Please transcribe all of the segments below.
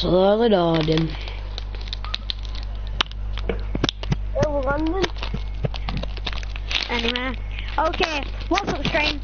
slowly loading. Oh, Over London. Anyway. Okay, what's up stream?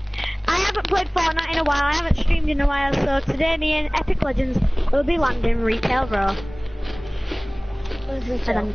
I haven't played Fortnite in a while, I haven't streamed in a while, so today me and Epic Legends will be landing Retail Row. This And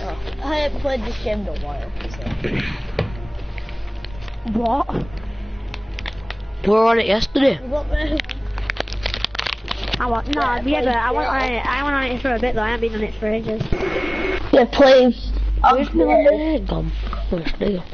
oh. I haven't played this game in a while. So. what? We were on it yesterday. You got me? I want, no, Yeah, yeah, but I went on it, I went on it for a bit though, I haven't been on it for ages. Yeah, please. Where's my leg gone? Oh, it's there.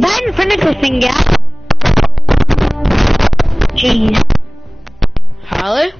That infinity thing, yeah? Jeez. Harley?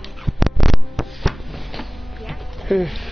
Yeah. Hmm,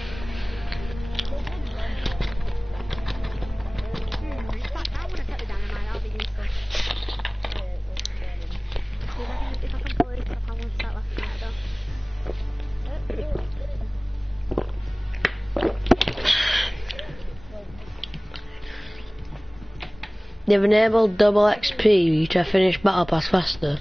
They've enabled double XP to finish Battle Pass faster.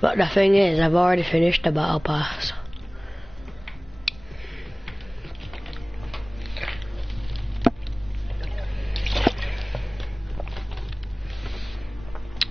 But the thing is, I've already finished the Battle Pass.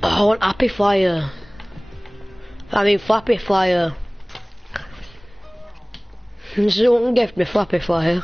I want Happy Flyer. I mean Flappy Flyer. Someone gift me Flappy Flyer.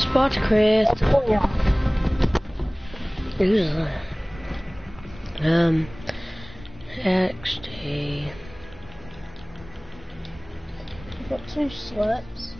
Spot crate? Who's that? Um, XD. I've got two slurps.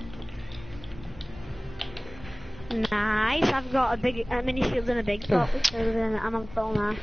Nice, I've got a big, a mini shield and a big top, so then I'm on full now.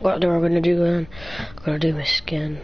What are we gonna do then? I'm gonna do my skin.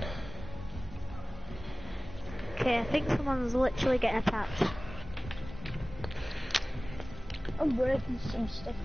Okay, I think someone's literally getting attacked. I'm breaking some stuff.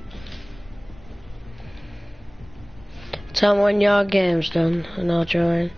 Tell me when your game's done and I'll join.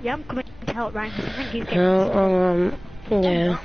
Yeah, I'm coming to help Ryan. I think he's getting No, um, yeah.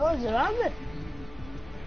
Oh, is it on it?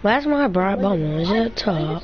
Where's my Brite Bomber? Is it at top?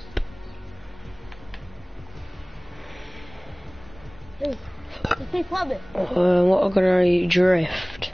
People have it. Uh, what eat? Drift.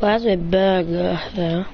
Where's my burger there?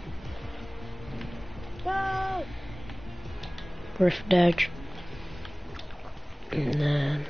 No. Rift Edge. And then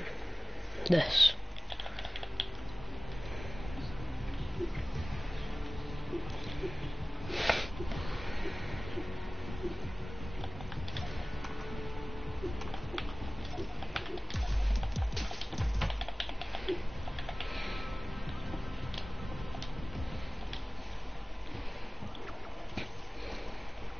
this.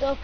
How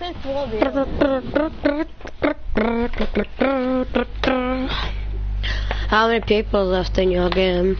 many people left in your game?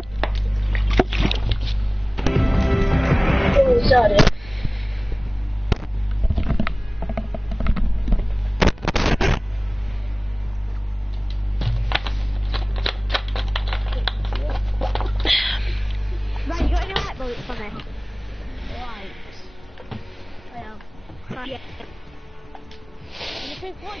You pick one.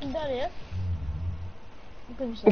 Is that it? I think so.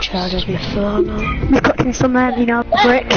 Charges my phone on. We've got some, um, you know, brick.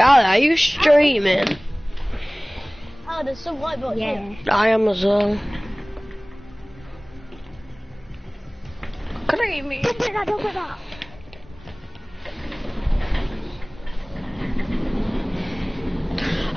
Ali, are you streaming? Oh, there's some white box Yeah. here. I am as well. Creamy. Don't put that, don't put that.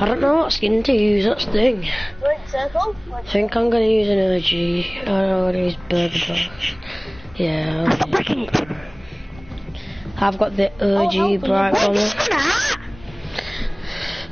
I don't know what skin to use, that's the thing. Right circle. I think I'm gonna use an OG. I don't know what to use Burger Boss. Yeah, Stop okay. breaking it. I've got the OG Oh, Bright oh, Bomber. Ah!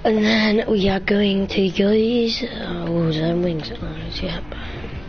And then we are going to use... Oh, them wings are nice, yep.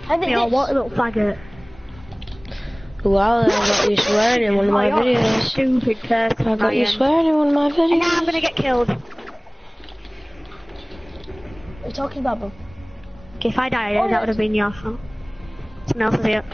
I think You know, what a little faggot. Wow, I got you swearing in one of my Oh, videos. Stupid person. I got you Ryan. swearing in one of my And now I'm gonna get killed. What are talking about, bro? Okay, if I died, Oh, that yeah. would have been your fault. Someone else is here.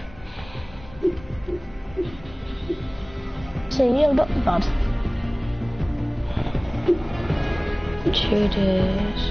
Saying you got bad. Two days.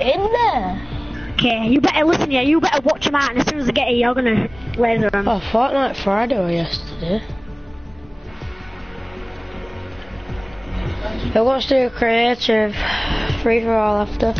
In there. Okay, you better listen here. You better watch him out, and as soon as I get here, you're gonna laser him. Oh, Fortnite Friday or yesterday. Who wants to do creative? Free for all after.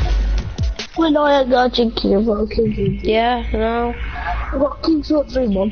When I got Jinky, I've got King King. Yeah, no. I've got King Sort 3 Mum.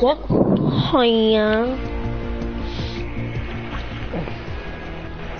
Yeah? Hiya.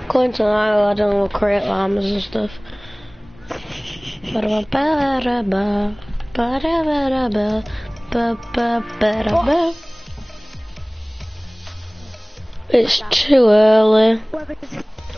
According to I, I don't know, create llamas and stuff. Ba-ba-ba-da-ba. It's too early.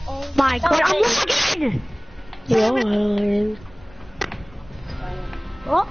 Oh my god, I'm lagging! You're. What?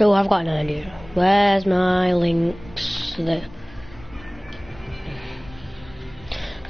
Oh, I've got an idea. Where's my links? There.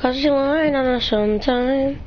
Cause you're lying on us sometime.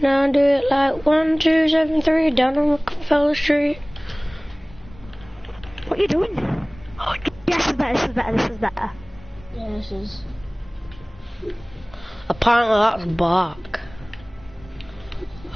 Now do it like one, two, seven, three down on Rockefeller Street. What are you doing? Oh, yes, this is better, this is better, this is better. Yeah, this is. Apparently that's bark.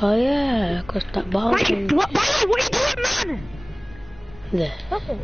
Oh yeah, cause that bark Ryan, is what, Ryan, what are you doing, man? there. Nothing.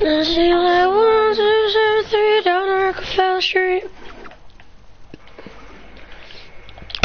Now see like one, two, seven, three down on Rockefeller Street.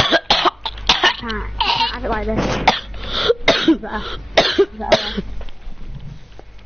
Can't, can't have it like this. This is better. This is better.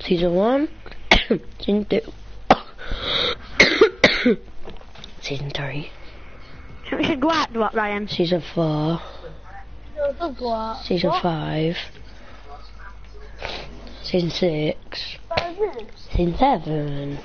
Season one, season two, season three, We should go out, what, Ryan? season four, No, don't go out. season What? five, season six, Five season seven.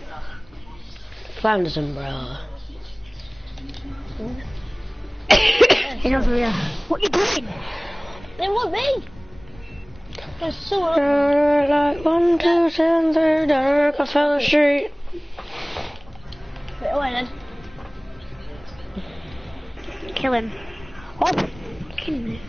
Flanders umbrella. He knows where. What are you doing? It was me. Uh, like one, two, seven, three, down Rockefeller Street. Wait, then. Kill him. Oh, fucking me.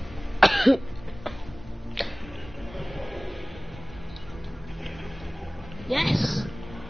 Yes.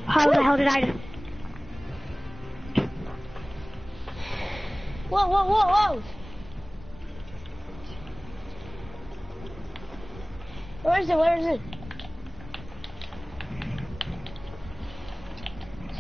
How the hell did I... do? Whoa, whoa, whoa, whoa. Where is it? Where is it?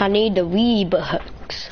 I need the V-Bucks.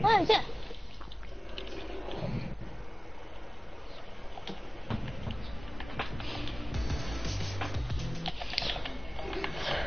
Where is it?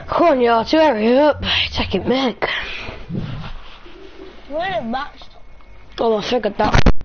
Come on, y'all, to hurry up. Take it back. Where it matched? Oh, I figured that.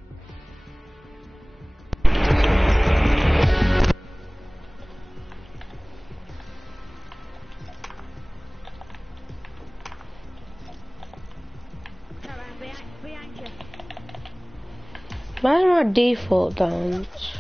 Default dance?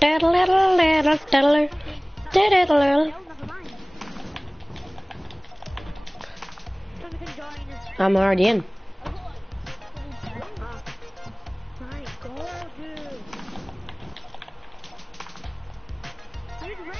Diddle-diddle-diddle-diddle. Diddle-diddle. Oh, never mind. Jonathan, join us. I'm already in.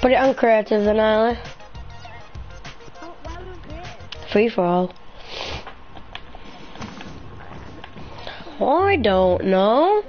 Put it on creative then, Ali. Free for all. I don't know.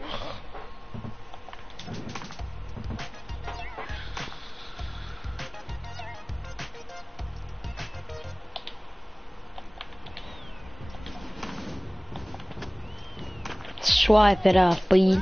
Swipe it off, boy.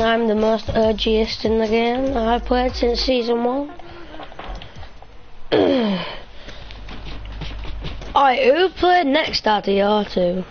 I'm the most urgiest in the game. I've played since season one. Alright, who played next after your two?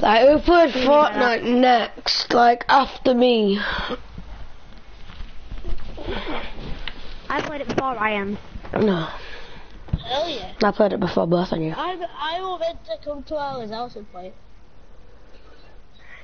Like, who played Fortnite next? Like, after me? I played it before I am. No, Hell yeah. I played it before both of you. I I meant to come to Ali's house and play. it.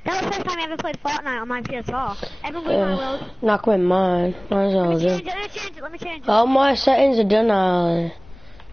That was the first time I ever played Fortnite on my PS4. Everyone with my Yeah, will. not with mine. Mine's all Let me good. change it, let me change it, let me change it. All my settings are done now.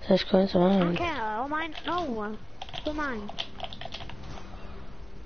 Just going to I don't mine. care, all mine, no. Do mine.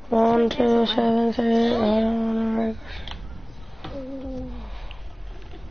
One, two, seven, three, I don't wanna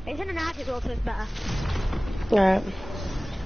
It's in an arctic world, so it's better. Alright.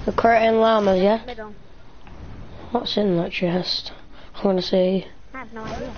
The curtain llamas, yeah? Middle. What's in that chest? I wanna see. I have no idea.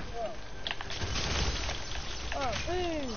Ooh.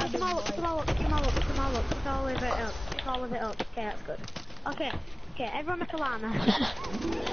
Pick them all up, pick them all up, pick them all up, them all up, pick all of it up, pick all of it up. Okay, that's good. Okay, okay, everyone make a llama.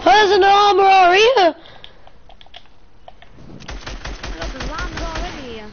There's an armor here! Look, there's llamas already here.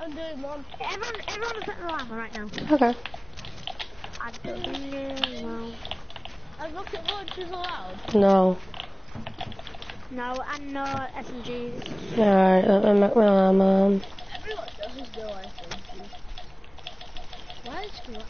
I'm doing one. Everyone, everyone is setting the llama right now. Okay. I don't know. And rocket launchers allowed. No. No, and no SMGs. Alright, let me make my llama. Everyone does do SMG. Why is it on?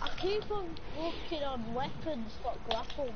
I keep on looking on weapons for grapples.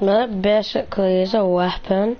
That basically is a weapon.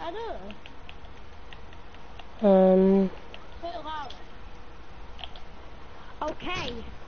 I know. Um, Put it loud. Okay, that's.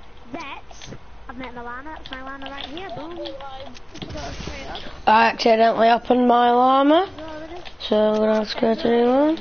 I've met my llama, that's my llama right here, boom. Line. Just go straight up. I accidentally opened my llama, Go over there. so I'm gonna have to create a new one.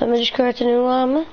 Let me just create a new llama.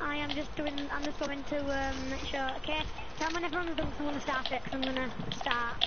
I am just doing, I'm just going to um, make sure, okay, tell me everyone's done 'cause I'm going to start it, I'm going to start.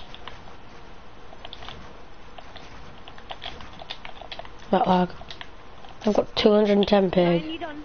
That lag. I've got 210 Ryan, pig. you done?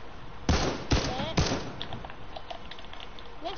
Yeah. Next one done.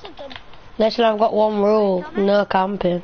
Listen, I've got one rule. No camping.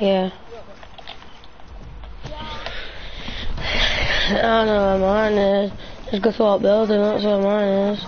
Yeah. I don't know where mine is. Just go through that building, that's where mine is.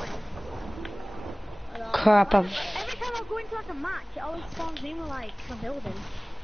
Crap, I've... Every time I go into like a match, it always spawns in like a building.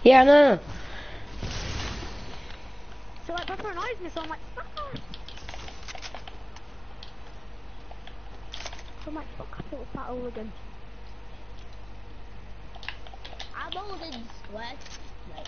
Yeah, no. So like, that annoys me, so I'm like, ah. I'm like, fuck off, little fat hooligan. I'm holding sweat. Like,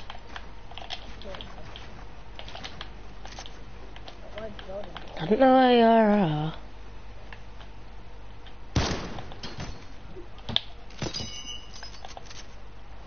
I don't know where you are.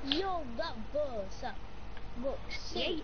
Yo, that that looks sick.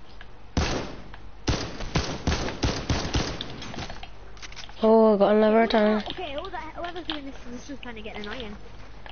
Oh, I got another time. Okay, all that, whoever's doing this, is kind of getting annoying.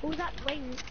Who's that Lynx?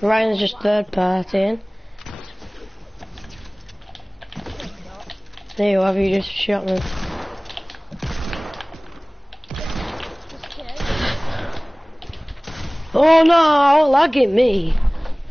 Ryan's just third partying. There you have, you just shot me. Oh no, lagging me.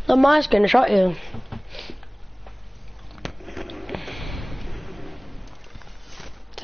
The mice gonna shot you.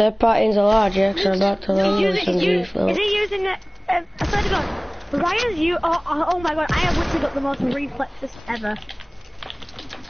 Third party's a large X I'm about to land with Is some he, G is he using it? Uh, I swear to God, Ryan's you. Oh, oh, oh my God, I have literally got the most reflexes ever.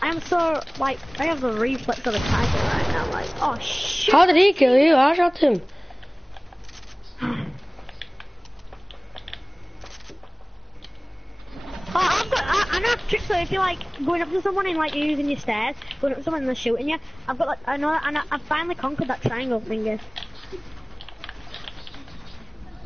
I am so like I have the reflex of a tiger right now. Like, oh shit. How did he kill you? I shot him. Oh, I've got, I, I know tricks so if you're like going up to someone and like you're using your stairs, going up to someone and they're shooting you. I've got like I know and I, I've finally conquered that triangle finger.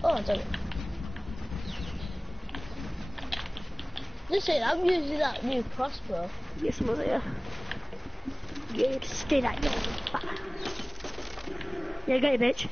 Oh, it. Listen, I'm using that new crossbow. Over here. Yeah, stay that yeah. Yeah, get it, bitch.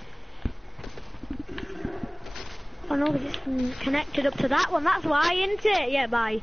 Oh no, they just connected up to that one. That's why, isn't it? Yeah, bye.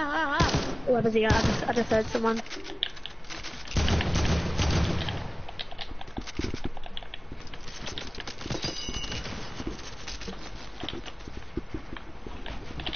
Ow, ow, ow. Whoever's here, I just, I just heard someone.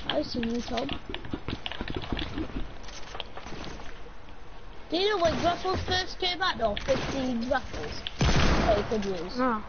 I see you, Tom. Do you know when grapples first came out though? 15 grapples that you could use. No.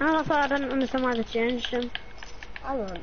No, that's why I don't understand why they changed them. I don't.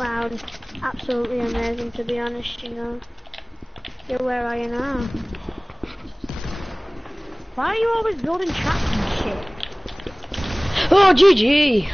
Wow, it's absolutely amazing to be honest, you know. You're where I am now. Why are you always building traps and shit? Oh, GG!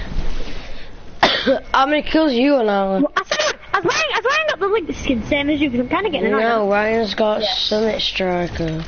How many kills you on Alan? Well, I, said, I, was wearing, I was wearing up the link skin, same as you, because I'm kind of getting annoyed. No, Ryan's got Yes. Summit Striker.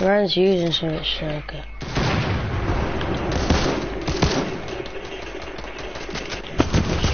Ryan's using Summit Striker.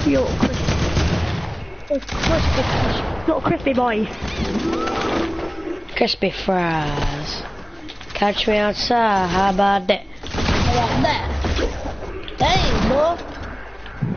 You little crispy, It's crispy. little crispy boy. Crispy fries. Catch me outside, how about that? Like that. Hey, bro.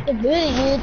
It's really good.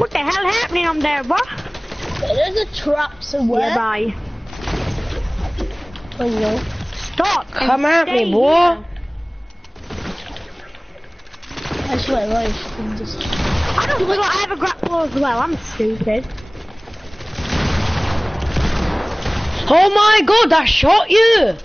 What the hell happening on there, boy? There's a trap somewhere. Yeah, bye. Oh, no. Stop. Come at me, boy. here. I swear, right. I'm just... I don't forgot I have a grapple as well. I'm stupid. Oh my god, that shot you!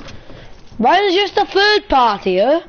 Ryan's just a third party, huh?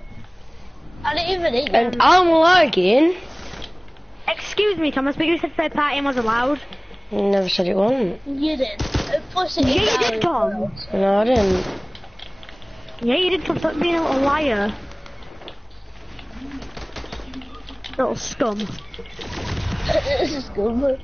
I didn't even eat And them. I'm lagging. Excuse me, Thomas, but you said third party was allowed. Never said it wasn't. You did. Plus it Yeah, you did. Tom. No, I didn't. Yeah, you did Tom. Stop being a little liar. Little scum. this is good.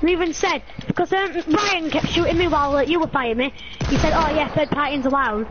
You even said, because um, Ryan kept shooting me while uh, you were fighting me, he said, oh yeah, third party's allowed.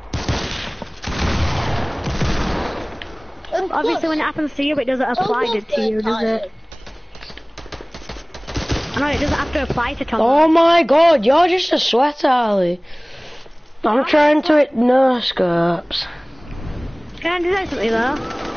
And Obviously plus, when it happens to you, it doesn't apply almost to you, does it? I know, it doesn't have to apply to Thomas. Oh my god, you're just a sweat alley. I'm trying to hit no scopes. Can I do that something though?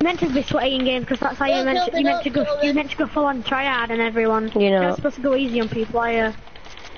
You meant to be sweaty in games because that's how you meant to, you meant to go you meant to go full on triad and everyone. You know. You're not supposed to go easy on people, are you?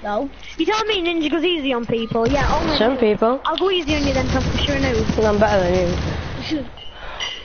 No. You tell me Ninja goes easy on people. Yeah, only some people. I'll go easy on you then, Tom, for sure noob. I'm better than you.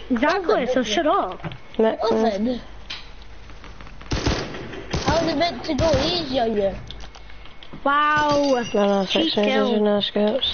Exactly, so shut up. Me- Listen. How's it meant to go easy on you? Wow. No, no, Cheat six inches no scopes.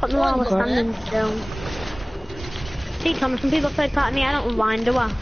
Got no armor standing still. See, Thomas, some people third party me, I don't mind, do I?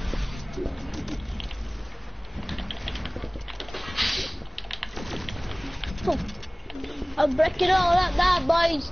I'm breaking all that down, boys.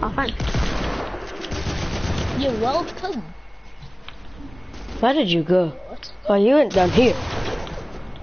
Oh, thanks. You're welcome. Where did you go? What? Oh, you went down here.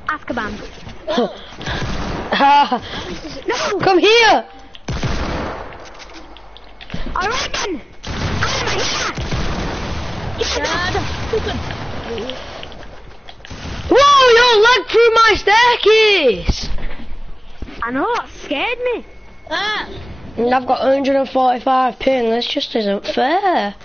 Azkaban. No. Come here! Alright then! I'm! Dad. Whoa, you lag through my staircase! I know, it scared me. Ah. And I've got 145 ping, this just isn't fair.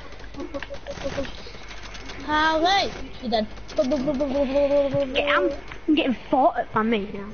How late? You dead. Yeah, I'm, I'm getting fought at by me now.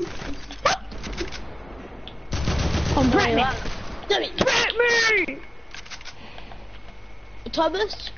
Oh, break me! Damn it. Break me! Thomas,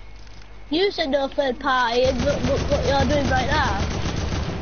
you said no third party, and look, look what you're doing right now.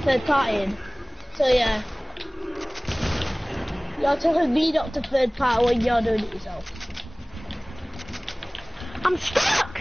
Third partying. So yeah. You're telling me not to third party when you're doing it yourself. I'm stuck!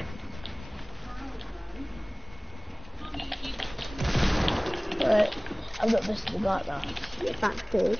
Alright. I'm not missing about that. Get back, dude.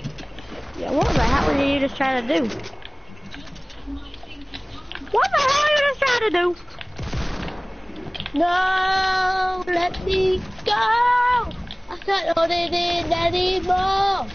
Yeah, what the hell were you just trying to do? What the hell are you just trying to do? No, let me go! I can't hold it in anymore!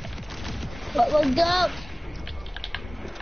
Let one go!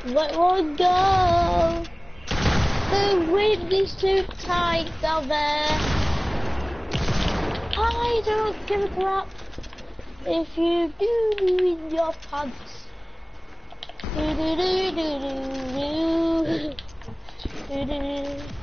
Let one go! The wind is too tight down there! I don't give a crap if you do in your pants. Do do do do do do do do. I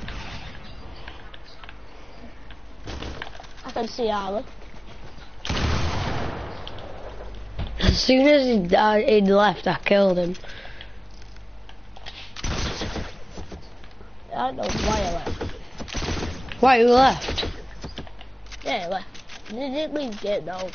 see Alan. As soon as he, uh, he'd left, I killed him. I don't know why I left. Why, you left? Yeah, I left. Didn't leave it though.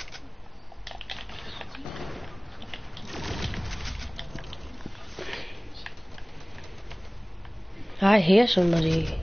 I hear somebody.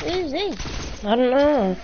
Who's he? I don't know.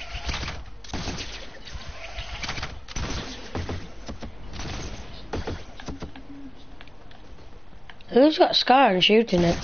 Who's got Scar and shooting it?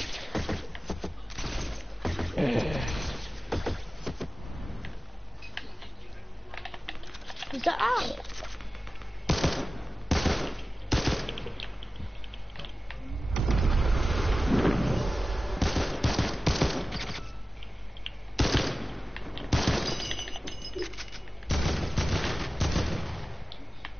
Is that out?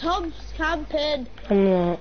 Tom's camping. I'm not.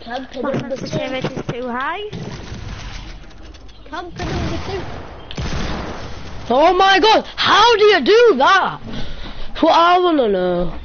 Camping My number two. sensitivity is too high. Camping number two. Oh my god, how do you do that? What I wanna know.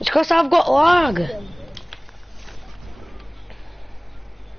It's because I've got lag.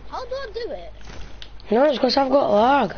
How do I do it? No, it's because I've got lag.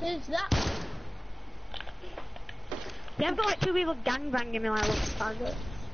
Who's that? Yeah, got like two people gangbanging me like little faggots.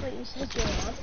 Wait, you said you're allowed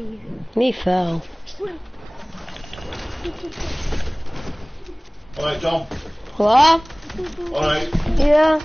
To. Me fell. Alright, Tom. What? Alright. Yeah.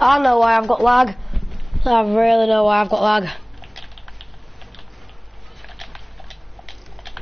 I know why I've got lag. I really know why I've got lag.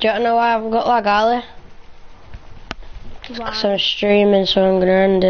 Do you know why I've got lag, Ali? Wow. So I'm streaming, so I'm gonna end it.